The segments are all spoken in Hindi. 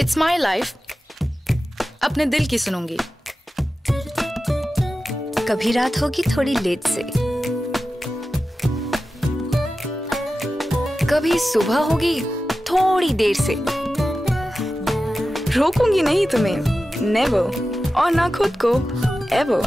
इट्स माई लाइफ अपने दिल की सुनूँगी। कभी रात होगी थोड़ी लेट से। कभी सुबह होगी थोड़ी देर से। रोकूँगी नहीं तुम्हें नेवर और ना खुद को एवर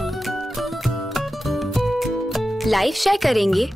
लाइफ शेयर करेंगे,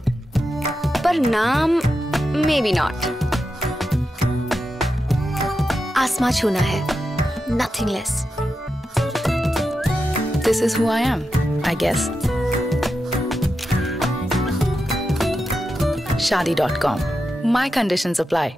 पर नाम मे बी नॉट आसमां छूना है। Nothing less this is who I am I guess Shaadi dot com my condition apply